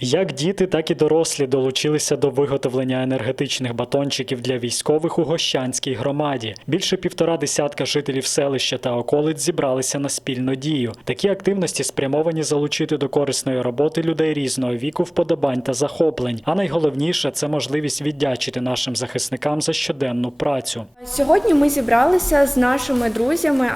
Як діти, так і дорослі долучилися до виготовлення енергетичних батончиків для військових у Гощанській громаді. Більше півтора десятка жителів селища та околиць зібралися на спільну дію. Такі активності спрямовані залучити до корисної роботи людей різного віку, вподобань та захоплень. А найголовніше це можливість віддячити нашим захисникам за щоденну працю. Сьогодні ми зібралися з нашими друзями,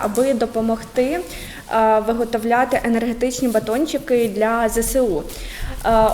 аби допомогти е, виготовляти енергетичні батончики для ЗСУ,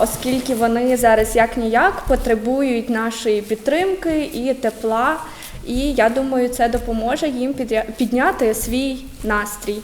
оскільки вони зараз як ніяк потребують нашої підтримки і тепла. І я думаю, це допоможе їм підняти свій настрій.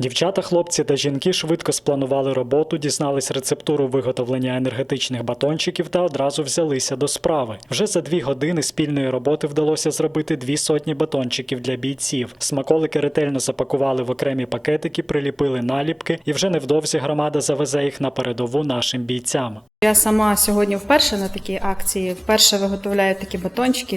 Дівчата, хлопці та жінки швидко спланували роботу, дізнались рецептуру виготовлення енергетичних батончиків та одразу взялися до справи. Вже за дві години спільної роботи вдалося зробити дві сотні батончиків для бійців. Смаколики ретельно запакували в окремі пакетики, приліпили наліпки, і вже невдовзі громада завезе їх на передову нашим бійцям. Я сама сьогодні вперше на такій акції, вперше виготовляю такі батончики,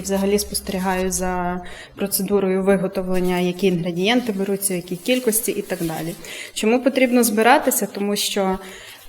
взагалі спостерігаю за процедурою виготовлення, які інгредієнти беруться, в якій кількості і так далі. Чому потрібно збиратися? Тому що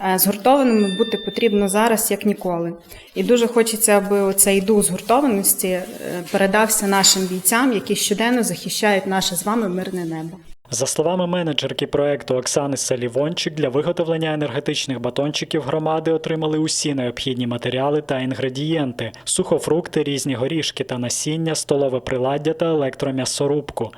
е, згуртованими бути потрібно зараз як ніколи. І дуже хочеться, аби оцей дух згуртованості е, передався нашим бійцям, які щоденно захищають наше з вами мирне небо. За словами менеджерки проекту Оксани Салівончик, для виготовлення енергетичних батончиків громади отримали усі необхідні матеріали та інгредієнти: сухофрукти, різні горішки та насіння, столове приладдя та електром'ясорубку.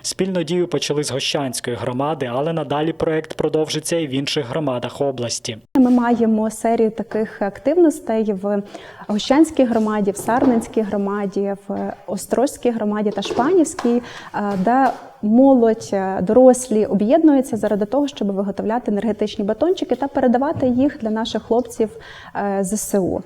Спільну дію почали з Гощанської громади, але надалі проект продовжиться і в інших громадах області. Ми маємо серію таких активностей в Гощанській громаді, в Сарненській громаді, в Острозькій громаді та Шпанівській, е, де молодь, е, дорослі об'єднуються заради того, щоб виготовляти енергетичні батончики та передавати їх для наших хлопців е, ЗСУ.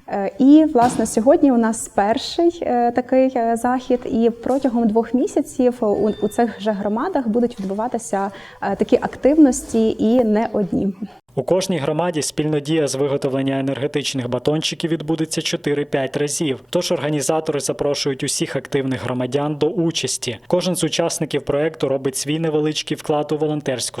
І власне сьогодні у нас перший такий захід, і протягом двох місяців у, цих же громадах будуть відбуватися такі активності і не одні. У кожній громаді спільнодія з виготовлення енергетичних батончиків відбудеться 4-5 разів. Тож організатори запрошують усіх активних громадян до участі. Кожен з учасників проекту робить свій невеличкий вклад у волонтерську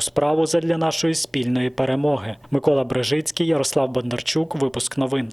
справу задля нашої спільної перемоги. Микола Брежицький, Ярослав Бондарчук. Випуск новин.